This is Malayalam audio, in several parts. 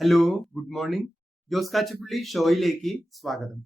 Hello good morning Jose Kachappilly ഷോയിലേക്ക് സ്വാഗതം.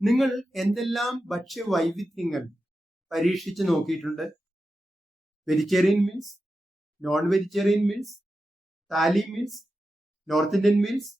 നിങ്ങൾ എന്തെല്ലാം ഭക്ഷ്യ വൈവിധ്യങ്ങൾ പരീക്ഷിച്ച് നോക്കിയിട്ടുണ്ട്? Vegetarian meals non vegetarian meals thali meals north Indian meals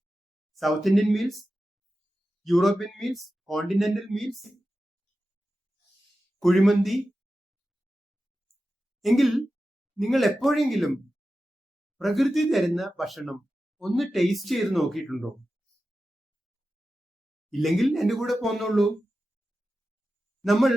south Indian meals European meals continental meals kuzhimanthi. എങ്കിൽ നിങ്ങൾ എപ്പോഴെങ്കിലും പ്രകൃതി തരുന്ന ഭക്ഷണം ഒന്ന് ടേസ്റ്റ് ചെയ്ത് നോക്കിയിട്ടുണ്ടോ? ഇല്ലെങ്കിൽ എന്റെ കൂടെ പോന്നുള്ളൂ നമ്മൾ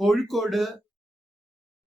കോഴിക്കോട്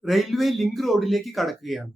റെയിൽവേ ലിങ്ക് റോഡിലേക്ക് കടക്കുകയാണ്.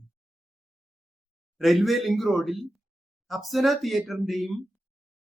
റെയിൽവേ ലിങ്ക് റോഡിൽ അപ്സര തിയേറ്ററിന്റെയും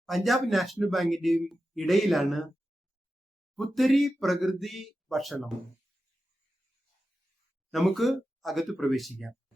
പഞ്ചാബ് നാഷണൽ ബാങ്കിന്റെയും ഇടയിലാണ് പുത്തരി പ്രകൃതി ഭക്ഷണം. നമുക്ക് അകത്ത് പ്രവേശിക്കാം.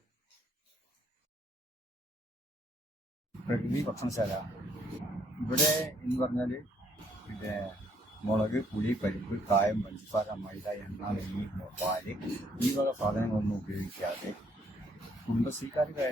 പ്രകൃതി ഭക്ഷണശാല ഇവിടെ എന്ന് പറഞ്ഞാൽ പിന്നെ മുളക് പുളി പരിപ്പ് കായം പഞ്ചസാര മൈദ എണ്ണ നെയ്യ് പാൽ ഈ വക സാധനങ്ങളൊന്നും ഉപയോഗിക്കാതെ കുടുംബശ്രീക്കാർ പറ.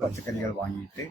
പച്ചക്കറികൾ വാങ്ങിയിട്ട്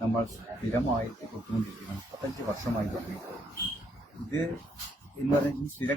നമ്മൾ സ്ഥിരമായിട്ട് കൊടുത്തുകൊണ്ടിരിക്കുന്നു. മുപ്പത്തഞ്ച് വർഷമായി തുടങ്ങിയിട്ട് ഇത് എന്ന് പറഞ്ഞാൽ സ്ഥിര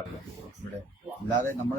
അറിയില്ല ഇവിടെ അല്ലാതെ നമ്മൾ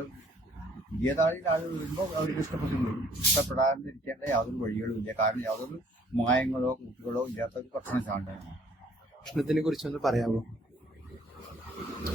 പുതിയതായിട്ട് ആളുകൾ വരുമ്പോൾ അവർക്ക് ഇഷ്ടപ്പെട്ടിട്ടുണ്ട്. ഇഷ്ടപ്പെടാതിരിക്കേണ്ട യാതൊരു വഴികളും ഇല്ല. കാരണം യാതൊരു മായങ്ങളോ കൂട്ടുകളോ ഇല്ലാത്ത ഒരു ചാണ്ടാണ്. ഭക്ഷണത്തിനെ കുറിച്ചൊന്ന് പറയാമോ?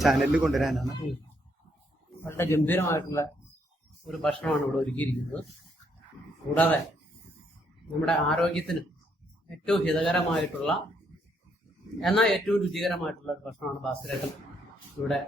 ചാനലിൽ കൊണ്ടുവരാനാണ്. വളരെ ഗംഭീരമായിട്ടുള്ള ഒരു ഭക്ഷണമാണ് ഇവിടെ ഒരുക്കിയിരിക്കുന്നത്. കൂടാതെ നമ്മുടെ ആരോഗ്യത്തിന് ഏറ്റവും ഹിതകരമായിട്ടുള്ള എന്നാൽ ഏറ്റവും രുചികരമായിട്ടുള്ള ഒരു ഭക്ഷണമാണ് ഭാസ്കരേട്ടൻ ഇവിടെ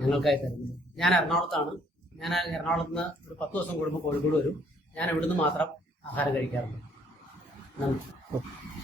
ഞങ്ങൾക്കായി തരുന്നത്. ഞാൻ എറണാകുളത്താണ്. ഞാൻ എറണാകുളത്ത് നിന്ന് ഒരു പത്ത് ദിവസം കൂടുമ്പോൾ കോഴിക്കോട് വരും. ഞാൻ ഇവിടുന്ന് മാത്രം ആഹാരം കഴിക്കാറുണ്ട്.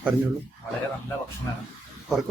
പറഞ്ഞോളൂ. വളരെ നല്ല ഭക്ഷണമാണ്.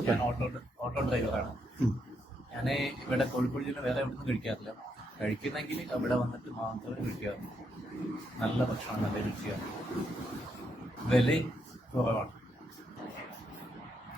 ഞാൻ ഓട്ടോ ഓട്ടോ ഡ്രൈവറാണ്. ഞാൻ ഇവിടെ കോഴിക്കോട് ജില്ല വേറെ എവിടുന്നും കഴിക്കാറില്ല. കഴിക്കുന്നെങ്കിൽ അവിടെ വന്നിട്ട് മാത്രമേ കഴിക്കാറുള്ളൂ. നല്ല ഭക്ഷണം നല്ല രുചിയാണ്. വില കുറവാണ്.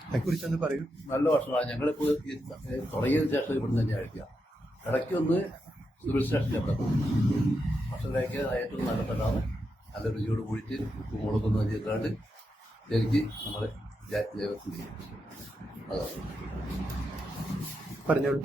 അതിനെക്കുറിച്ചൊന്ന് പറയും. നല്ല ഭക്ഷണമാണ്. ഞങ്ങളിപ്പോൾ തുടങ്ങിയതിന് ശേഷം ഇവിടുന്ന് തന്നെ കഴിക്കുക ഇടയ്ക്ക് ഒന്ന് സിവിൽ സ്റ്റേഷനിൽ അവിടെ പോകും ഭക്ഷണം കഴിക്കാൻ ഏറ്റവും നല്ലതാണ്. നല്ല രുചിയോട് കൂടിയിട്ട് മുളകൊന്നും നമ്മൾ ദൈവത്തിന് ചെയ്യും അതാണ് പറഞ്ഞോളൂ.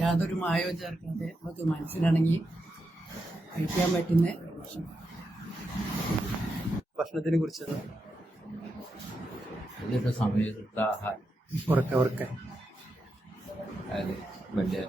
യാതൊരു മായവും ചേർക്കാതെ നമുക്ക് മനസ്സിലാണെങ്കിൽ കഴിക്കാൻ പറ്റുന്ന ഭക്ഷണം. ഭക്ഷണത്തിനെ കുറിച്ചൊന്ന് സമയത്ത് ആഹാരം. ഉറക്കെ ഉറക്കെ. അതായത് വലിയ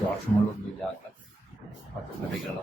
ദോഷങ്ങളൊന്നും ഇല്ലാത്ത പച്ചക്കറികളോ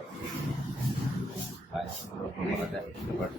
പായസങ്ങളൊക്കെ വളരെ ഇഷ്ടപ്പെട്ടു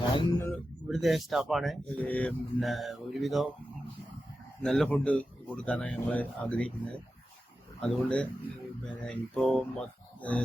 ഞാൻ ഇവിടുത്തെ സ്റ്റാഫാണ്. പിന്നെ ഒരുവിധം നല്ല ഫുഡ് കൊടുക്കാനാണ് ഞങ്ങൾ ആഗ്രഹിക്കുന്നത്. അതുകൊണ്ട് പിന്നെ ഇപ്പോൾ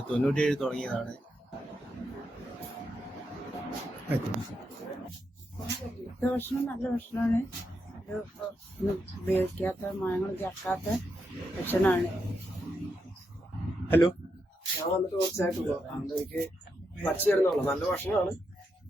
തൊണ്ണൂറ്റേഴ് തുടങ്ങിയതാണ്. ഭക്ഷണം നല്ല ഭക്ഷണമാണ് ഒരു ഒന്നും ഉപയോഗിക്കാത്ത മായങ്ങൾ ചേർക്കാത്ത ഭക്ഷണമാണ്. ഹലോ? ഞാൻ വന്നിട്ട് കുറച്ചായിട്ടുള്ളൂ എനിക്ക് പച്ചയായിരുന്നുള്ളൂ നല്ല ഭക്ഷണമാണ്.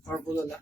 കുഴപ്പമൊന്നുമില്ല.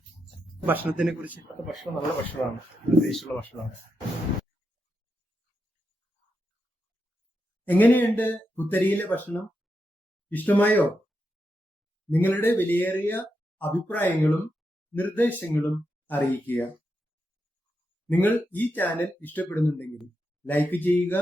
ഭക്ഷണത്തിനെ കുറിച്ച്. ഇപ്പോഴത്തെ ഭക്ഷണം നല്ല ഭക്ഷണമാണ്. ഉദ്ദേശിച്ചുള്ള ഭക്ഷണമാണ്. എങ്ങനെയുണ്ട് പുത്തരിയിലെ ഭക്ഷണം? ഇഷ്ടമായോ? നിങ്ങളുടെ വിലയേറിയ അഭിപ്രായങ്ങളും നിർദ്ദേശങ്ങളും അറിയിക്കുക. നിങ്ങൾ ഈ ചാനൽ ഇഷ്ടപ്പെടുന്നുണ്ടെങ്കിൽ ലൈക്ക് ചെയ്യുക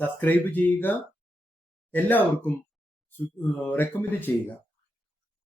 സബ്സ്ക്രൈബ് ചെയ്യുക എല്ലാവർക്കും റെക്കമെൻഡ് ചെയ്യുക.